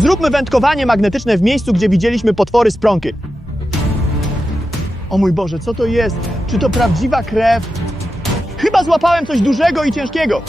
Zróbmy wędkowanie magnetyczne w miejscu, gdzie widzieliśmy potwory z. O mój Boże, co to jest? Czy to prawdziwa krew? Chyba złapałem coś dużego i ciężkiego.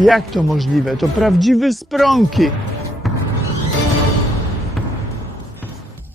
Jak to możliwe? To prawdziwy sprąki.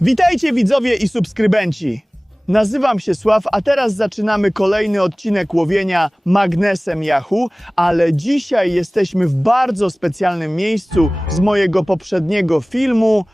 Witajcie widzowie i subskrybenci. Nazywam się Sław, a teraz zaczynamy kolejny odcinek łowienia magnesem Yahoo, ale dzisiaj jesteśmy w bardzo specjalnym miejscu z mojego poprzedniego filmu.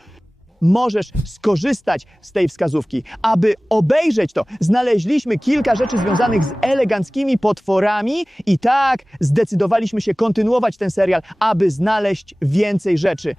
Możesz skorzystać z tej wskazówki. Aby obejrzeć to, znaleźliśmy kilka rzeczy związanych z eleganckimi potworami i tak zdecydowaliśmy się kontynuować ten serial, aby znaleźć więcej rzeczy.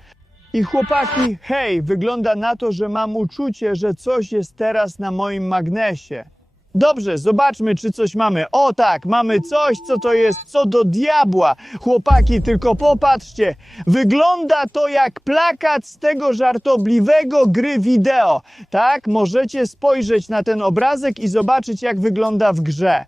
I chłopaki, hej, wygląda na to, że mam uczucie, że coś jest teraz na moim magnesie. Dobrze, zobaczmy, czy coś mamy. O tak, mamy coś, co to jest, co do diabła. Chłopaki, tylko popatrzcie. Wygląda to jak plakat z tego żartobliwego gry wideo. Tak, możecie spojrzeć na ten obrazek i zobaczyć, jak wygląda w grze.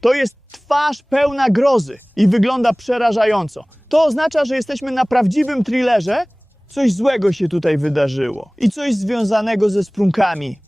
To jest twarz pełna grozy i wygląda przerażająco. To oznacza, że jesteśmy na prawdziwym thrillerze. Coś złego się tutaj wydarzyło i coś związanego ze sprunkami.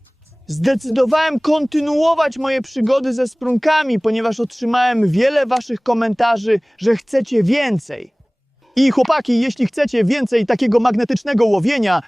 Zdecydowałem kontynuować moje przygody ze sprunkami, ponieważ otrzymałem wiele waszych komentarzy, że chcecie więcej. I chłopaki, jeśli chcecie więcej takiego magnetycznego łowienia,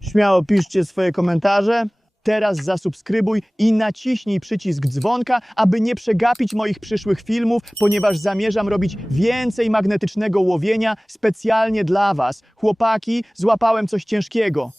śmiało piszcie swoje komentarze. Teraz zasubskrybuj i naciśnij przycisk dzwonka, aby nie przegapić moich przyszłych filmów, ponieważ zamierzam robić więcej magnetycznego łowienia specjalnie dla Was. Chłopaki, złapałem coś ciężkiego.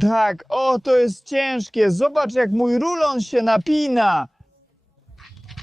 Tak, o, to jest ciężkie. Zobacz, jak mój rulon się napina.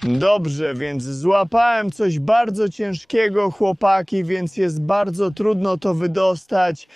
Dobrze, więc złapałem coś bardzo ciężkiego, chłopaki, więc jest bardzo trudno to wydostać.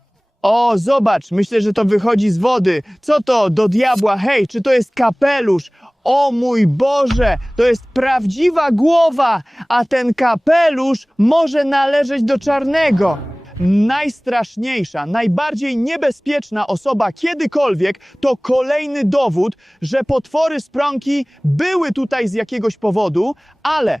O, zobacz, myślę, że to wychodzi z wody. Co to do diabła? Hej, czy to jest kapelusz? O mój Boże, to jest prawdziwa głowa, a ten kapelusz może należeć do czarnego. Najstraszniejsza, najbardziej niebezpieczna osoba kiedykolwiek to kolejny dowód, że potwory sprąki były tutaj z jakiegoś powodu, ale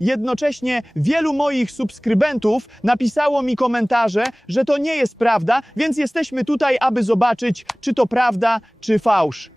jednocześnie wielu moich subskrybentów napisało mi komentarze, że to nie jest prawda, więc jesteśmy tutaj, aby zobaczyć, czy to prawda, czy fałsz.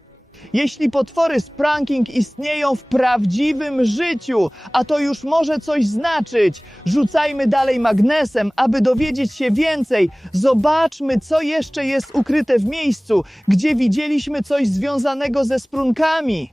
Jeśli potwory z pranking istnieją w prawdziwym życiu, a to już może coś znaczyć, rzucajmy dalej magnesem, aby dowiedzieć się więcej. Zobaczmy, co jeszcze jest ukryte w miejscu, gdzie widzieliśmy coś związanego ze sprunkami.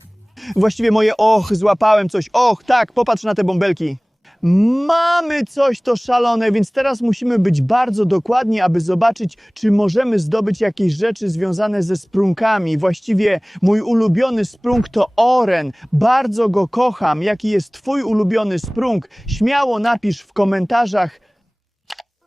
Właściwie moje och, złapałem coś. Och, tak, popatrz na te bąbelki. Mamy coś to szalone, więc teraz musimy być bardzo dokładni, aby zobaczyć, czy możemy zdobyć jakieś rzeczy związane ze sprunkami. Właściwie mój ulubiony sprunk to oren. Bardzo go kocham. Jaki jest Twój ulubiony sprunk? Śmiało napisz w komentarzach.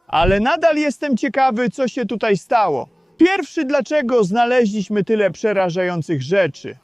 Ale nadal jestem ciekawy, co się tutaj stało. Pierwszy, dlaczego znaleźliśmy tyle przerażających rzeczy.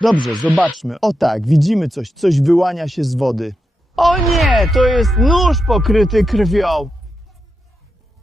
Dobrze, zobaczmy. O tak, widzimy coś, coś wyłania się z wody. O nie, to jest nóż pokryty krwią.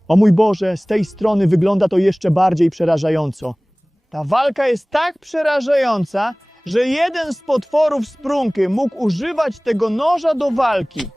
O mój Boże, z tej strony wygląda to jeszcze bardziej przerażająco. Ta walka jest tak przerażająca, że jeden z potworów sprunki mógł używać tego noża do walki,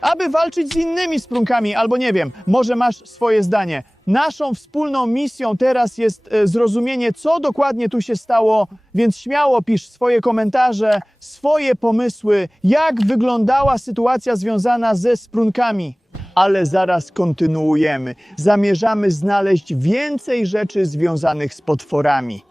aby walczyć z innymi sprunkami, albo nie wiem, może masz swoje zdanie. Naszą wspólną misją teraz jest e, zrozumienie, co dokładnie tu się stało, więc śmiało pisz swoje komentarze, swoje pomysły, jak wyglądała sytuacja związana ze sprunkami. Ale zaraz kontynuujemy. Zamierzamy znaleźć więcej rzeczy związanych z potworami.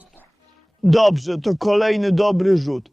Dobrze, to kolejny dobry rzut.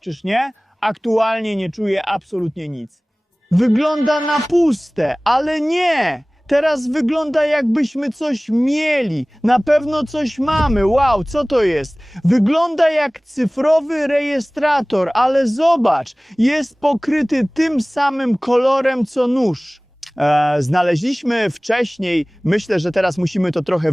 Czyż nie? Aktualnie nie czuję absolutnie nic. Wygląda na puste, ale nie! Teraz wygląda jakbyśmy coś mieli. Na pewno coś mamy. Wow, co to jest? Wygląda jak cyfrowy rejestrator, ale zobacz, jest pokryty tym samym kolorem co nóż. E, znaleźliśmy wcześniej, myślę, że teraz musimy to trochę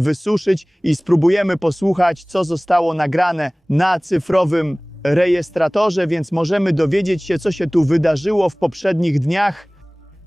wysuszyć i spróbujemy posłuchać, co zostało nagrane na cyfrowym rejestratorze, więc możemy dowiedzieć się, co się tu wydarzyło w poprzednich dniach.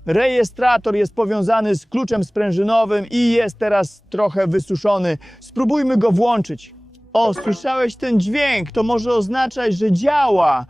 Rejestrator jest powiązany z kluczem sprężynowym i jest teraz trochę wysuszony. Spróbujmy go włączyć. O, słyszałeś ten dźwięk? To może oznaczać, że działa.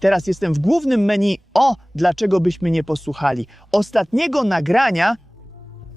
Teraz jestem w głównym menu. O, dlaczego byśmy nie posłuchali ostatniego nagrania?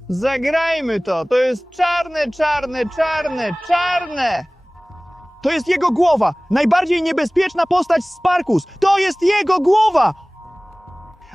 Zagrajmy to. To jest czarne, czarne, czarne, czarne. To jest jego głowa. Najbardziej niebezpieczna postać z Sparkus. To jest jego głowa.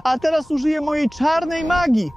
A teraz użyję mojej czarnej magii.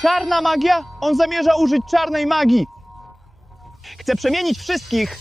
Czarna magia? On zamierza użyć czarnej magii. Chcę przemienić wszystkich.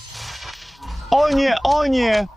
O nie, o nie.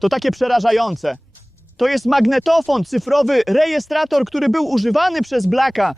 To takie przerażające. To jest magnetofon cyfrowy, rejestrator, który był używany przez Blacka.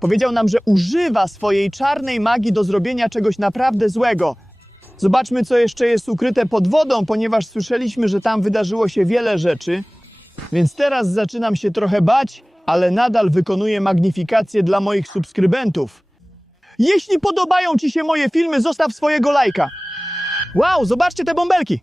Powiedział nam, że używa swojej czarnej magii do zrobienia czegoś naprawdę złego. Zobaczmy, co jeszcze jest ukryte pod wodą, ponieważ słyszeliśmy, że tam wydarzyło się wiele rzeczy. Więc teraz zaczynam się trochę bać, ale nadal wykonuję magnifikację dla moich subskrybentów. Jeśli podobają Ci się moje filmy, zostaw swojego lajka. Wow, zobaczcie te bąbelki.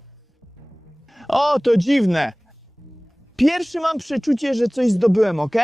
O, to dziwne. Pierwszy mam przeczucie, że coś zdobyłem, ok?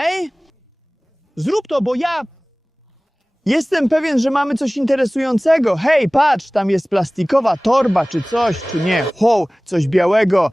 Zrób to, bo ja jestem pewien, że mamy coś interesującego. Hej, patrz, tam jest plastikowa torba czy coś, czy nie. Ho, coś białego.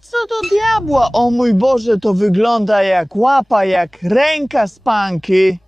Co do diabła? O mój Boże, to wygląda jak łapa, jak ręka z panki.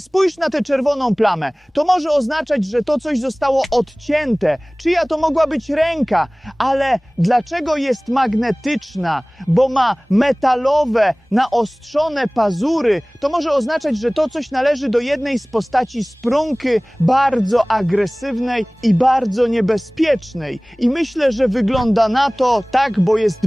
Spójrz na tę czerwoną plamę. To może oznaczać, że to coś zostało odcięte. Czyja to mogła być ręka? Ale dlaczego jest magnetyczna? Bo ma metalowe, naostrzone pazury. To może oznaczać, że to coś należy do jednej z postaci sprunki bardzo agresywnej i bardzo niebezpiecznej. I myślę, że wygląda na to tak, bo jest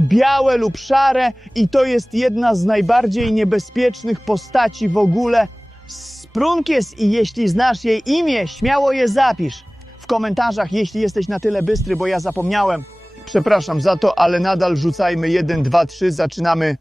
białe lub szare i to jest jedna z najbardziej niebezpiecznych postaci w ogóle Sprunkies i jeśli znasz jej imię, śmiało je zapisz. W komentarzach, jeśli jesteś na tyle bystry, bo ja zapomniałem. Przepraszam za to, ale nadal rzucajmy 1, 2, 3, zaczynamy.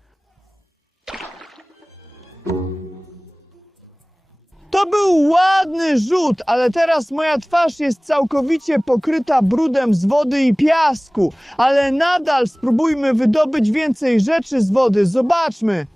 To był ładny rzut, ale teraz moja twarz jest całkowicie pokryta brudem z wody i piasku. Ale nadal spróbujmy wydobyć więcej rzeczy z wody. Zobaczmy.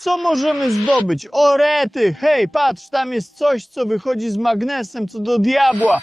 Co możemy zdobyć? O rety! Hej, patrz, tam jest coś, co wychodzi z magnesem, co do diabła.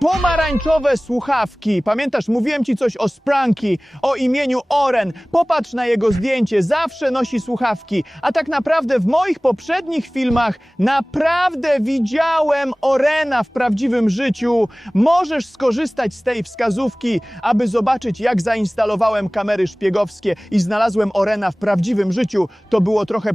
Pomarańczowe słuchawki. Pamiętasz, mówiłem ci coś o Spranki, o imieniu Oren. Popatrz na jego zdjęcie, zawsze nosi słuchawki. A tak naprawdę w moich poprzednich filmach naprawdę widziałem Orena w prawdziwym życiu. Możesz skorzystać z tej wskazówki, aby zobaczyć, jak zainstalowałem kamery szpiegowskie i znalazłem Orena w prawdziwym życiu. To było trochę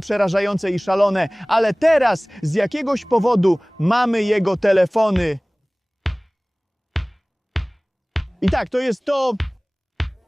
przerażające i szalone, ale teraz z jakiegoś powodu mamy jego telefony. I tak, to jest to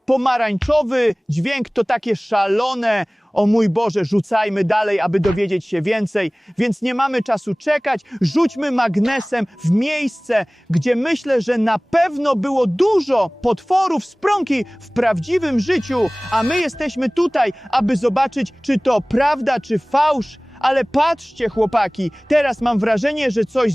pomarańczowy dźwięk, to takie szalone. O mój Boże, rzucajmy dalej, aby dowiedzieć się więcej. Więc nie mamy czasu czekać. Rzućmy magnesem w miejsce, gdzie myślę, że na pewno było dużo potworów sprąki w prawdziwym życiu, a my jesteśmy tutaj, aby zobaczyć, czy to prawda, czy fałsz. Ale patrzcie, chłopaki, teraz mam wrażenie, że coś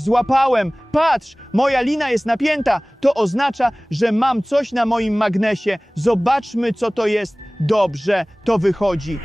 złapałem. Patrz, moja lina jest napięta. To oznacza, że mam coś na moim magnesie. Zobaczmy, co to jest. Dobrze, to wychodzi.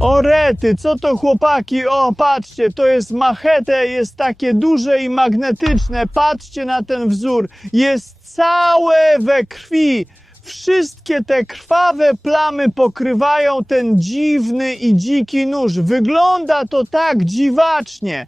O rety, co to chłopaki? O, patrzcie, to jest machete, jest takie duże i magnetyczne. Patrzcie na ten wzór. Jest całe we krwi. Wszystkie te krwawe plamy pokrywają ten dziwny i dziki nóż. Wygląda to tak dziwacznie.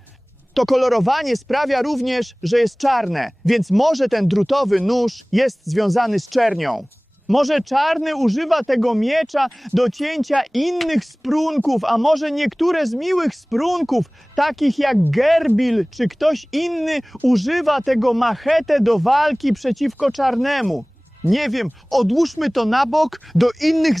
To kolorowanie sprawia również, że jest czarne, więc może ten drutowy nóż jest związany z czernią. Może czarny używa tego miecza do cięcia innych sprunków, a może niektóre z miłych sprunków, takich jak Gerbil czy ktoś inny, używa tego machetę do walki przeciwko czarnemu. Nie wiem, odłóżmy to na bok do innych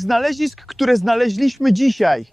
znalezisk, które znaleźliśmy dzisiaj.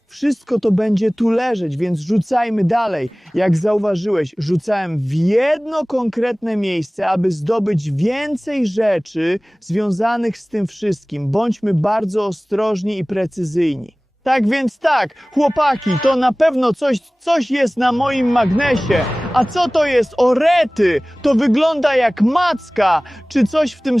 Wszystko to będzie tu leżeć, więc rzucajmy dalej. Jak zauważyłeś, rzucałem w jedno konkretne miejsce, aby zdobyć więcej rzeczy związanych z tym wszystkim. Bądźmy bardzo ostrożni i precyzyjni. Tak więc tak, chłopaki, to na pewno coś, coś jest na moim magnesie. A co to jest? Orety! To wygląda jak macka, czy coś w tym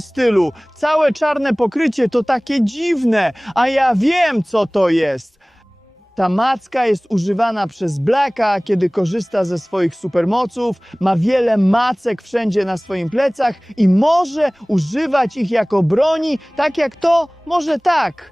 stylu. Całe czarne pokrycie to takie dziwne, a ja wiem co to jest. Ta macka jest używana przez Blacka, kiedy korzysta ze swoich supermoców, ma wiele macek wszędzie na swoim plecach i może używać ich jako broni, tak jak to, może tak.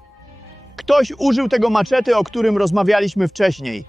Ktoś użył tego maczety, o którym rozmawialiśmy wcześniej.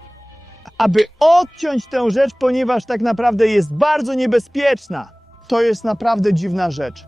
Aby odciąć tę rzecz, ponieważ tak naprawdę jest bardzo niebezpieczna. To jest naprawdę dziwna rzecz.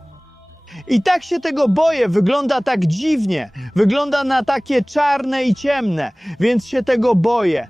I tak się tego boję, wygląda tak dziwnie, wygląda na takie czarne i ciemne, więc się tego boję.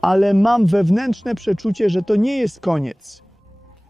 Ale mam wewnętrzne przeczucie, że to nie jest koniec.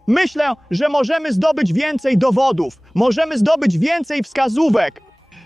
Myślę, że możemy zdobyć więcej dowodów, możemy zdobyć więcej wskazówek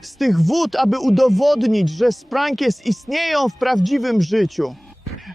z tych wód, aby udowodnić, że Sprankes istnieją w prawdziwym życiu.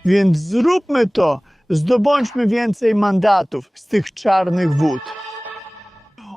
Więc zróbmy to, zdobądźmy więcej mandatów z tych czarnych wód.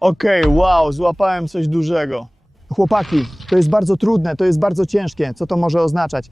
Okej, wow, złapałem coś dużego. Chłopaki, to jest bardzo trudne, to jest bardzo ciężkie. Co to może oznaczać?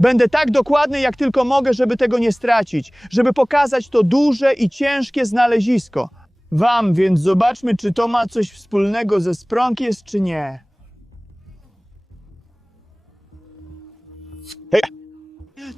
Będę tak dokładny, jak tylko mogę, żeby tego nie stracić, żeby pokazać to duże i ciężkie znalezisko. Wam, więc zobaczmy, czy to ma coś wspólnego ze Spronkies, czy nie.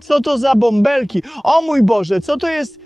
Co to za bąbelki? O mój Boże, co to jest?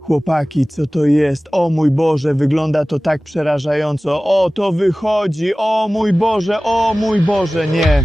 Chłopaki, co to jest? O mój Boże, wygląda to tak przerażająco. O, to wychodzi. O mój Boże, o mój Boże, nie.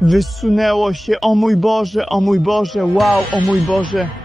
Wysunęło się. O mój Boże, o mój Boże, wow, o mój Boże.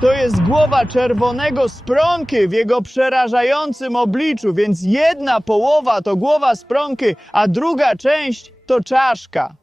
To jest głowa czerwonego spronky w jego przerażającym obliczu, więc jedna połowa to głowa spronki, a druga część to czaszka.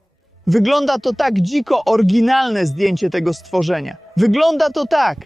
Wygląda to tak dziko oryginalne zdjęcie tego stworzenia. Wygląda to tak.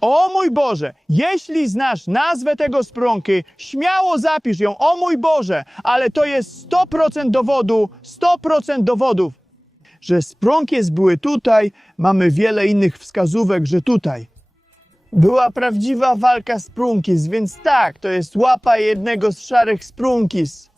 O mój Boże, jeśli znasz nazwę tego spronki, śmiało zapisz ją, o mój Boże, ale to jest 100% dowodu, 100% dowodów, że spronkies były tutaj, mamy wiele innych wskazówek, że tutaj. Była prawdziwa walka sprunkis, więc tak, to jest łapa jednego z szarych sprunkis.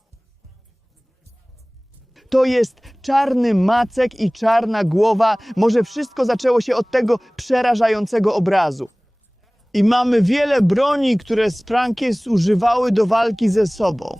To jest czarny macek i czarna głowa. Może wszystko zaczęło się od tego przerażającego obrazu. I mamy wiele broni, które Sprankis używały do walki ze sobą.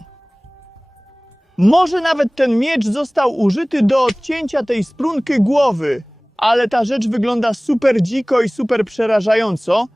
Może nawet ten miecz został użyty do odcięcia tej sprunky głowy, ale ta rzecz wygląda super dziko i super przerażająco.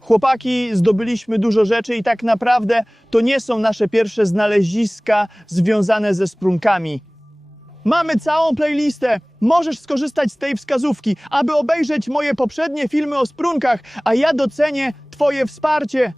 Chłopaki, zdobyliśmy dużo rzeczy i tak naprawdę to nie są nasze pierwsze znaleziska związane ze sprunkami. Mamy całą playlistę. Możesz skorzystać z tej wskazówki, aby obejrzeć moje poprzednie filmy o sprunkach, a ja docenię Twoje wsparcie.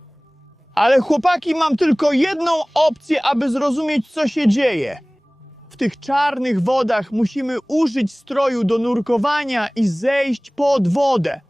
Ale chłopaki, mam tylko jedną opcję, aby zrozumieć, co się dzieje. W tych czarnych wodach musimy użyć stroju do nurkowania i zejść pod wodę.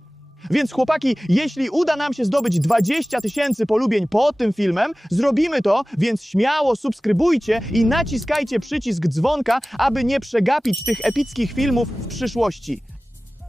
Więc chłopaki, jeśli uda nam się zdobyć 20 tysięcy polubień pod tym filmem, zrobimy to, więc śmiało subskrybujcie i naciskajcie przycisk dzwonka, aby nie przegapić tych epickich filmów w przyszłości.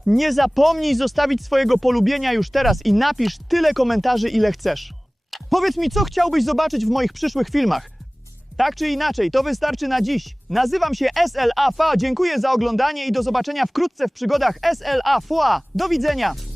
Nie zapomnij zostawić swojego polubienia już teraz i napisz tyle komentarzy, ile chcesz. Powiedz mi, co chciałbyś zobaczyć w moich przyszłych filmach. Tak czy inaczej, to wystarczy na dziś. Nazywam się SLA Fa, dziękuję za oglądanie i do zobaczenia wkrótce w przygodach SLA Fua. Do widzenia!